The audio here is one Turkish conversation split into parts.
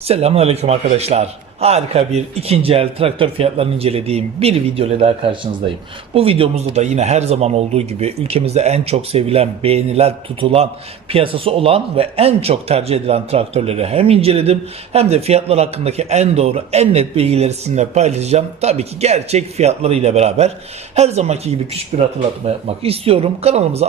Selamünaleyküm arkadaşlar. Harika bir ikinci el traktör fiyatlarını incelediğim bir video ile daha karşınızdayım. Bu videomuzda da yine her zaman olduğu gibi ülkemizde en çok sevilen, beğenilen, tutulan, piyasası olan ve en çok tercih edilen traktörleri hem inceledim hem de fiyatlar hakkındaki en doğru, en net bilgileri sizinle paylaşacağım. Tabii ki gerçek fiyatlarıyla beraber her zamanki gibi küçük bir hatırlatma yapmak istiyorum. Kanalımıza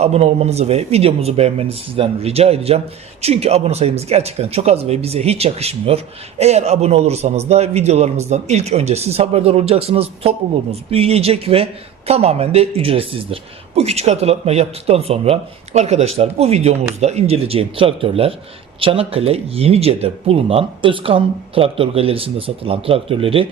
abone olmanızı ve videomuzu beğenmenizi sizden rica edeceğim. Çünkü abone sayımız gerçekten çok az ve bize hiç yakışmıyor. Eğer abone olursanız da videolarımızdan ilk önce siz haberdar olacaksınız. Topluluğumuz büyüyecek ve tamamen de ücretsizdir. Bu küçük hatırlatma yaptıktan sonra arkadaşlar bu videomuzda inceleyeceğim traktörler Çanakkale Yenice'de bulunan Özkan Traktör Galerisi'nde satılan traktörleri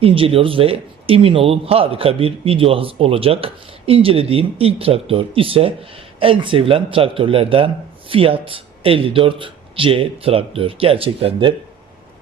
inceliyoruz ve emin olun harika bir video olacak. İncelediğim ilk traktör ise en sevilen traktörlerden Fiat 54C traktör. Gerçekten de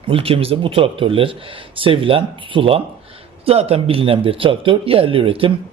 ülkemizde bu traktörler sevilen, tutulan, zaten bilinen bir traktör. Yerli üretim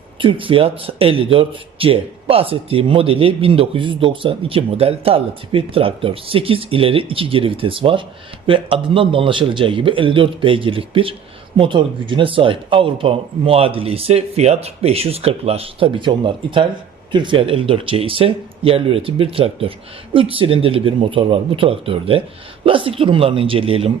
Türk Fiat 54C. Bahsettiğim modeli 1992 model tarla tipi traktör. 8 ileri 2 geri vites var ve adından da anlaşılacağı gibi 54 beygirlik bir motor gücüne sahip. Avrupa muadili ise Fiat 540'lar. Tabii ki onlar ithal. Türk Fiat 54C ise yerli üretim bir traktör. 3 silindirli bir motor var bu traktörde. Lastik durumlarını inceleyelim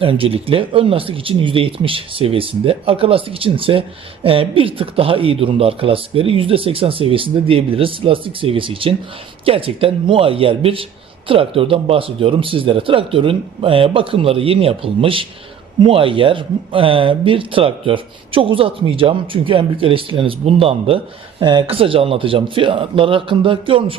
öncelikle. Ön lastik için %70 seviyesinde. Arka lastik için ise e, bir tık daha iyi durumda arka lastikleri. %80 seviyesinde diyebiliriz lastik seviyesi için. Gerçekten muayyer bir traktörden bahsediyorum sizlere. Traktörün e, bakımları yeni yapılmış muayyer e, bir traktör. Çok uzatmayacağım çünkü en büyük eleştirileriniz bundandı. E, kısaca anlatacağım. Fiyatları hakkında görmüş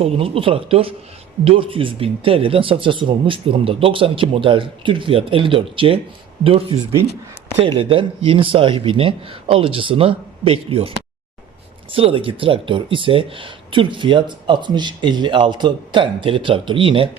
olduğunuz bu traktör 400 bin TL'den satışa sunulmuş durumda. 92 model Türk Fiat 54C 400 bin TL'den yeni sahibini alıcısını bekliyor. Sıradaki traktör ise Türk Fiat 6056 tenteli traktör. Yine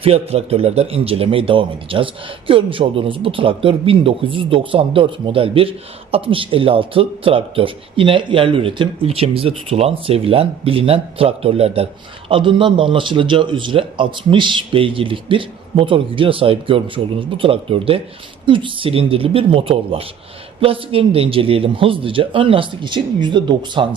Fiyat traktörlerden incelemeye devam edeceğiz. Görmüş olduğunuz bu traktör 1994 model bir 6056 traktör. Yine yerli üretim ülkemizde tutulan, sevilen, bilinen traktörlerden. Adından da anlaşılacağı üzere 60 beygirlik bir motor gücüne sahip görmüş olduğunuz bu traktörde 3 silindirli bir motor var. Lastiklerini de inceleyelim hızlıca. Ön lastik için %90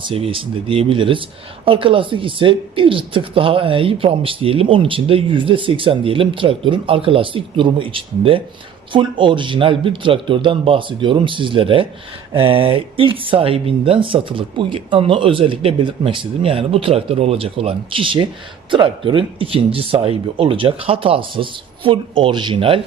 seviyesinde diyebiliriz. Arka lastik ise bir tık daha e, yıpranmış diyelim. Onun için de %80 diyelim traktörün arka lastik durumu içinde. Full orijinal bir traktörden bahsediyorum sizlere. Ee, ilk sahibinden satılık. Bu anı özellikle belirtmek istedim. Yani bu traktör olacak olan kişi traktörün ikinci sahibi olacak. Hatasız, full orijinal,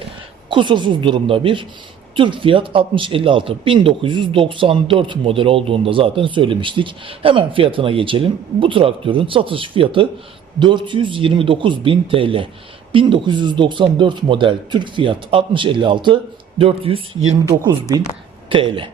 kusursuz durumda bir Türk Fiat 6056 1994 model olduğunda zaten söylemiştik. Hemen fiyatına geçelim. Bu traktörün satış fiyatı 429.000 TL. 1994 model Türk Fiat 6056 429.000 TL.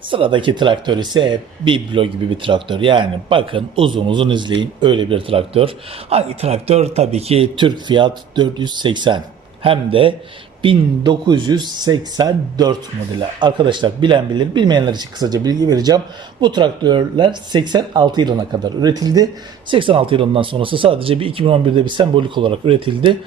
Sıradaki traktör ise biblo gibi bir traktör. Yani bakın uzun uzun izleyin öyle bir traktör. Hangi traktör? Tabii ki Türk Fiat 480. Hem de 1984 modeli. Arkadaşlar bilen bilir, bilmeyenler için kısaca bilgi vereceğim. Bu traktörler 86 yılına kadar üretildi. 86 yılından sonrası sadece bir 2011'de bir sembolik olarak üretildi.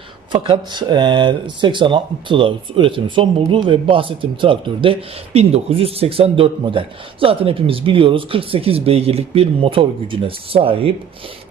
Fakat e, 86'da üretimi son buldu ve bahsettiğim traktör de 1984 model. Zaten hepimiz biliyoruz 48 beygirlik bir motor gücüne sahip.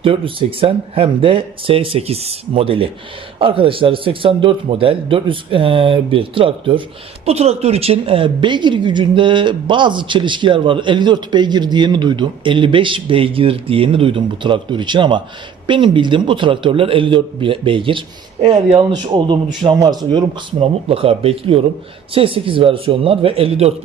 480 hem de S8 modeli. Arkadaşlar 84 model 400 e, bir traktör. Bu traktör için e, beygir gücünde bazı çelişkiler var. 54 beygir diyeni duydum. 55 beygir diyeni duydum bu traktör için ama benim bildiğim bu traktörler 54 beygir. Eğer yanlış olduğumu düşünen varsa yorum kısmına mutlaka bekliyorum. S8 versiyonlar ve 54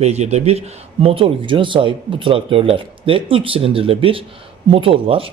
beygirde bir motor gücüne sahip bu traktörler. Ve 3 silindirli bir motor var.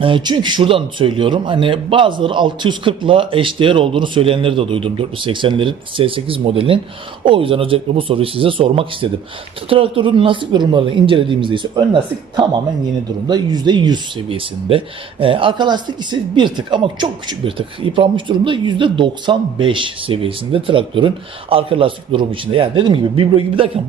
E, Çünkü şuradan söylüyorum hani bazıları 640 ile eşdeğer olduğunu söyleyenleri de duydum 480'lerin S8 modelinin. O yüzden özellikle bu soruyu size sormak istedim. Traktörün lastik durumlarını incelediğimizde ise ön lastik tamamen yeni durumda %100 seviyesinde. Ee, arka lastik ise bir tık ama çok küçük bir tık yıpranmış durumda %95 seviyesinde traktörün arka lastik durumu içinde. Yani dediğim gibi biblo gibi derken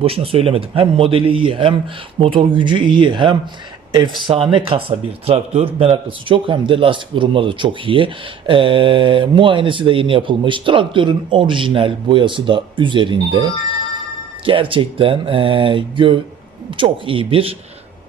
boşuna söylemedim. Hem modeli iyi hem motor gücü iyi hem efsane kasa bir traktör. Meraklısı çok hem de lastik durumları da çok iyi. Ee, muayenesi de yeni yapılmış. Traktörün orijinal boyası da üzerinde. Gerçekten e, gö- çok iyi bir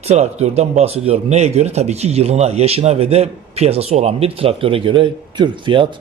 traktörden bahsediyorum. Neye göre? Tabii ki yılına, yaşına ve de piyasası olan bir traktöre göre Türk fiyat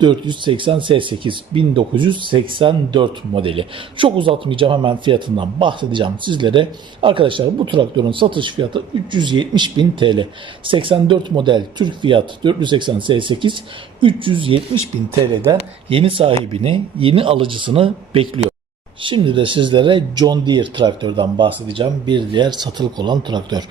480 S8 1984 modeli. Çok uzatmayacağım hemen fiyatından bahsedeceğim sizlere. Arkadaşlar bu traktörün satış fiyatı 370 bin TL. 84 model Türk fiyat 480 S8 370 bin TL'den yeni sahibini, yeni alıcısını bekliyor. Şimdi de sizlere John Deere traktörden bahsedeceğim. Bir diğer satılık olan traktör.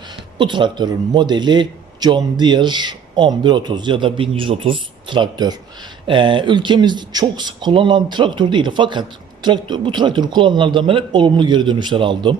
Bu traktörün modeli John Deere 1130 ya da 1130 traktör. Ee, ülkemizde çok sık kullanılan traktör değil fakat traktör, bu traktörü kullananlardan ben hep olumlu geri dönüşler aldım.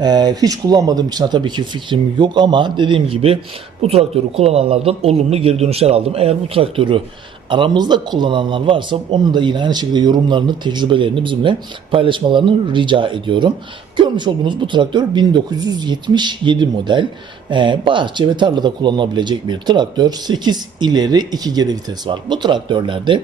Ee, hiç kullanmadığım için tabii ki fikrim yok ama dediğim gibi bu traktörü kullananlardan olumlu geri dönüşler aldım. Eğer bu traktörü aramızda kullananlar varsa onun da yine aynı şekilde yorumlarını, tecrübelerini bizimle paylaşmalarını rica ediyorum. Görmüş olduğunuz bu traktör 1977 model. Ee, bahçe ve tarlada kullanılabilecek bir traktör. 8 ileri 2 geri vites var. Bu traktörlerde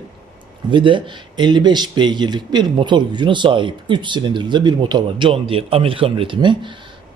ve de 55 beygirlik bir motor gücüne sahip. 3 silindirli de bir motor var. John Deere Amerikan üretimi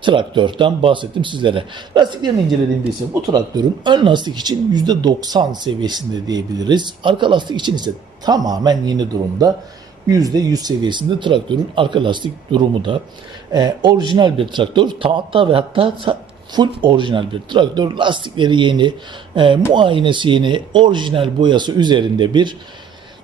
traktörden bahsettim sizlere. Lastiklerini incelediğimde ise bu traktörün ön lastik için %90 seviyesinde diyebiliriz. Arka lastik için ise tamamen yeni durumda. %100 seviyesinde traktörün arka lastik durumu da. Ee, orijinal bir traktör. Hatta ve hatta full orijinal bir traktör. Lastikleri yeni, e, muayenesi yeni, orijinal boyası üzerinde bir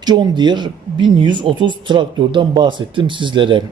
John Deere 1130 traktörden bahsettim sizlere.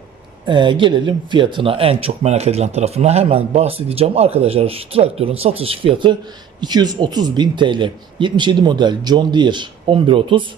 Ee, gelelim fiyatına en çok merak edilen tarafına hemen bahsedeceğim. Arkadaşlar traktörün satış fiyatı 230 bin TL. 77 model John Deere 1130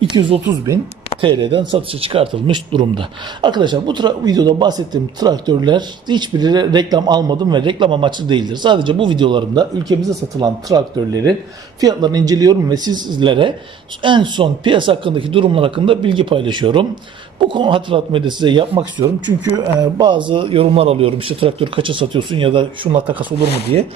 230 bin TL'den satışa çıkartılmış durumda. Arkadaşlar bu videoda bahsettiğim traktörler hiçbiri reklam almadım ve reklam amaçlı değildir. Sadece bu videolarımda ülkemizde satılan traktörlerin fiyatlarını inceliyorum ve sizlere en son piyasa hakkındaki durumlar hakkında bilgi paylaşıyorum. Bu konu hatırlatmayı da size yapmak istiyorum. Çünkü e, bazı yorumlar alıyorum. İşte traktör kaça satıyorsun ya da şunla takas olur mu diye.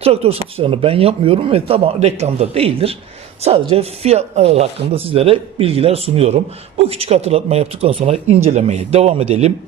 Traktör satışlarını ben yapmıyorum ve tamam reklamda değildir. Sadece fiyatlar hakkında sizlere bilgiler sunuyorum. Bu küçük hatırlatma yaptıktan sonra incelemeye devam edelim.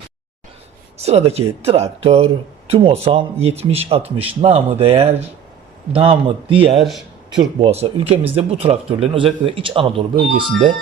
Sıradaki traktör Tumosan 7060 namı değer namı diğer Türk boğası. Ülkemizde bu traktörlerin özellikle İç Anadolu bölgesinde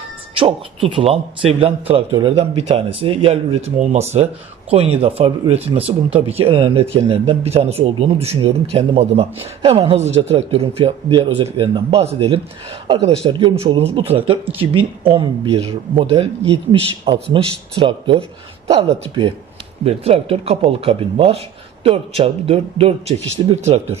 çok tutulan, sevilen traktörlerden bir tanesi. Yerli üretim olması, Konya'da fabrik üretilmesi bunun tabii ki en önemli etkenlerinden bir tanesi olduğunu düşünüyorum kendim adıma. Hemen hızlıca traktörün fiyat, diğer özelliklerinden bahsedelim. Arkadaşlar görmüş olduğunuz bu traktör 2011 model 7060 traktör. Tarla tipi bir traktör. Kapalı kabin var. 4x4 4 çekişli bir traktör.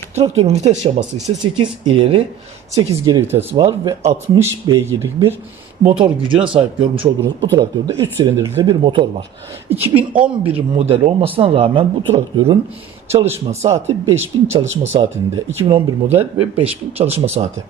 Traktörün vites şaması ise 8 ileri 8 geri vites var ve 60 beygirlik bir motor gücüne sahip görmüş olduğunuz bu traktörde 3 silindirli bir motor var. 2011 model olmasına rağmen bu traktörün çalışma saati 5000 çalışma saatinde. 2011 model ve 5000 çalışma saati.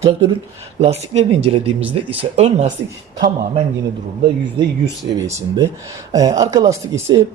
Traktörün lastiklerini incelediğimizde ise ön lastik tamamen yeni durumda. %100 seviyesinde. Ee, arka lastik ise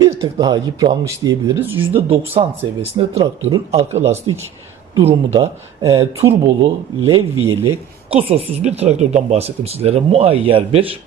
bir tık daha yıpranmış diyebiliriz. %90 seviyesinde traktörün arka lastik durumu da e, turbolu, levyeli, kusursuz bir traktörden bahsettim sizlere. Muayyer bir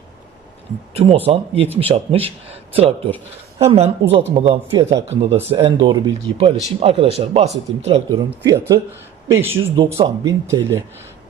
Tumosan 7060 traktör. Hemen uzatmadan fiyat hakkında da size en doğru bilgiyi paylaşayım. Arkadaşlar bahsettiğim traktörün fiyatı 590 bin TL.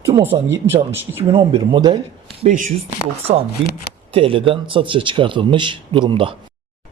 Tumosan 7060 2011 model 590 bin TL'den satışa çıkartılmış durumda.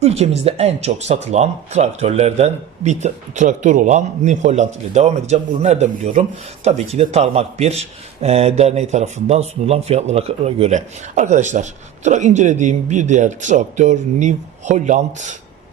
Ülkemizde en çok satılan traktörlerden bir tra- traktör olan New Holland ile devam edeceğim. Bunu nereden biliyorum? Tabii ki de Tarmak bir e, derneği tarafından sunulan fiyatlara göre. Arkadaşlar tra- incelediğim bir diğer traktör New Holland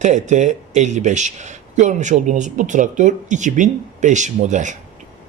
TT55. Görmüş olduğunuz bu traktör 2005 model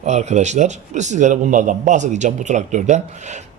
arkadaşlar. Sizlere bunlardan bahsedeceğim bu traktörden.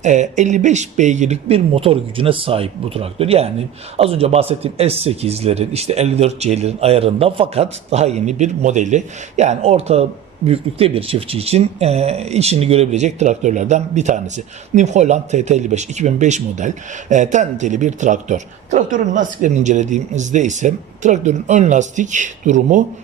Ee, 55 beygirlik bir motor gücüne sahip bu traktör. Yani az önce bahsettiğim S8'lerin işte 54C'lerin ayarında fakat daha yeni bir modeli. Yani orta büyüklükte bir çiftçi için e, işini görebilecek traktörlerden bir tanesi. New Holland TT55 2005 model e, tenteli bir traktör. Traktörün lastiklerini incelediğimizde ise traktörün ön lastik durumu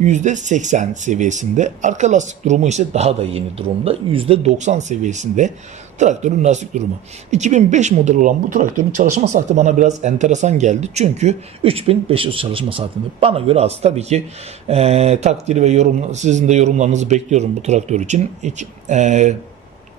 %80 seviyesinde. Arka lastik durumu ise daha da yeni durumda. %90 seviyesinde traktörün lastik durumu. 2005 model olan bu traktörün çalışma saati bana biraz enteresan geldi. Çünkü 3500 çalışma saatinde. Bana göre az. Tabii ki e, takdiri ve yorum, sizin de yorumlarınızı bekliyorum bu traktör için. İki, e,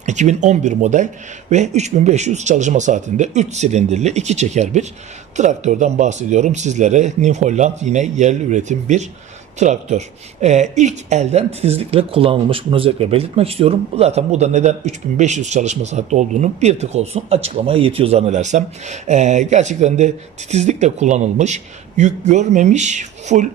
2011 model ve 3500 çalışma saatinde 3 silindirli 2 çeker bir traktörden bahsediyorum sizlere. New Holland yine yerli üretim bir traktör. Ee, ilk elden titizlikle kullanılmış. Bunu özellikle belirtmek istiyorum. Zaten bu da neden 3500 çalışma saati olduğunu bir tık olsun açıklamaya yetiyor zannedersem. Ee, gerçekten de titizlikle kullanılmış. Yük görmemiş. Full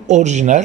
orijinal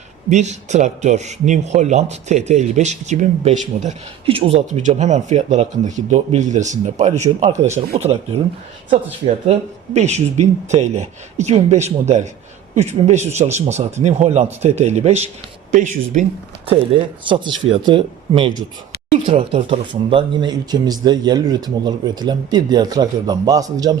bir traktör New Holland TT55 2005 model. Hiç uzatmayacağım. Hemen fiyatlar hakkındaki bilgileri sizinle paylaşıyorum. Arkadaşlar bu traktörün satış fiyatı 500 bin TL. 2005 model 3500 çalışma saati New Holland TT55 500 bin TL satış fiyatı mevcut. Türk Traktör tarafından yine ülkemizde yerli üretim olarak üretilen bir diğer traktörden bahsedeceğim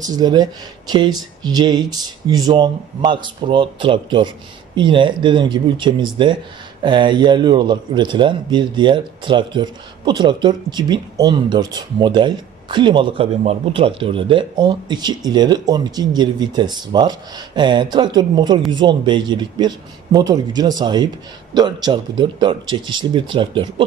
sizlere. Case JX 110 Max Pro traktör. Yine dediğim gibi ülkemizde e, yerli olarak üretilen bir diğer traktör. Bu traktör 2014 model. Klimalı kabin var bu traktörde de 12 ileri 12 geri vites var. E, traktörün motor 110 beygirlik bir motor gücüne sahip 4x4 4 çekişli bir traktör. Bu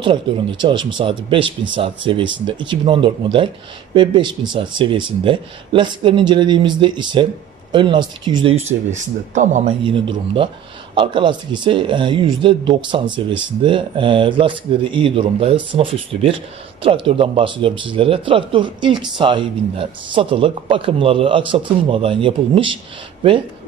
traktörün de çalışma saati 5000 saat seviyesinde 2014 model ve 5000 saat seviyesinde. Lastiklerini incelediğimizde ise ön lastik %100 seviyesinde tamamen yeni durumda. Arka lastik ise e, %90 seviyesinde. E, Lastikleri iyi durumda. Sınıf üstü bir traktörden bahsediyorum sizlere. Traktör ilk sahibinden satılık, bakımları aksatılmadan yapılmış ve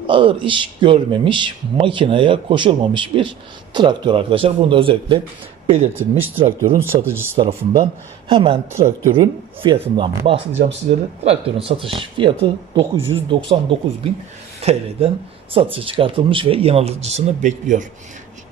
ağır iş görmemiş, makineye koşulmamış bir traktör arkadaşlar. Bunu da özellikle belirtilmiş traktörün satıcısı tarafından. Hemen traktörün fiyatından bahsedeceğim sizlere. Traktörün satış fiyatı 999 bin TL'den satışa çıkartılmış ve yanılıcısını bekliyor.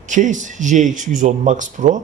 Case JX110 Max Pro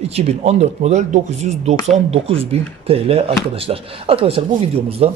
2014 model 999 bin TL arkadaşlar. Arkadaşlar bu videomuzda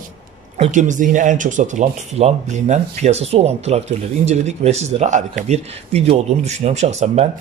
Ülkemizde yine en çok satılan, tutulan, bilinen, piyasası olan traktörleri inceledik ve sizlere harika bir video olduğunu düşünüyorum. Şahsen ben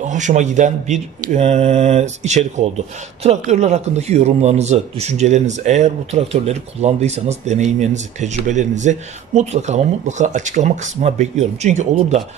hoşuma giden bir e, içerik oldu. Traktörler hakkındaki yorumlarınızı, düşüncelerinizi, eğer bu traktörleri kullandıysanız deneyimlerinizi, tecrübelerinizi mutlaka ama mutlaka açıklama kısmına bekliyorum. Çünkü olur da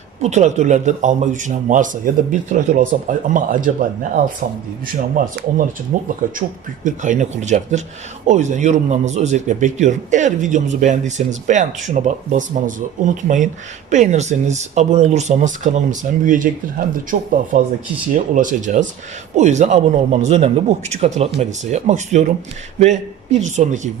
bu traktörlerden almayı düşünen varsa ya da bir traktör alsam ama acaba ne alsam diye düşünen varsa onlar için mutlaka çok büyük bir kaynak olacaktır. O yüzden yorumlarınızı özellikle bekliyorum. Eğer videomuzu beğendiyseniz beğen tuşuna ba- basmanızı unutmayın. Beğenirseniz, abone olursanız kanalımız hem büyüyecektir hem de çok daha fazla kişiye ulaşacağız. Bu yüzden abone olmanız önemli. Bu küçük hatırlatmayı size yapmak istiyorum. Ve bir sonraki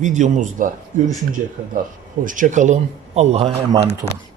videomuzda görüşünceye kadar hoşçakalın. Allah'a emanet olun.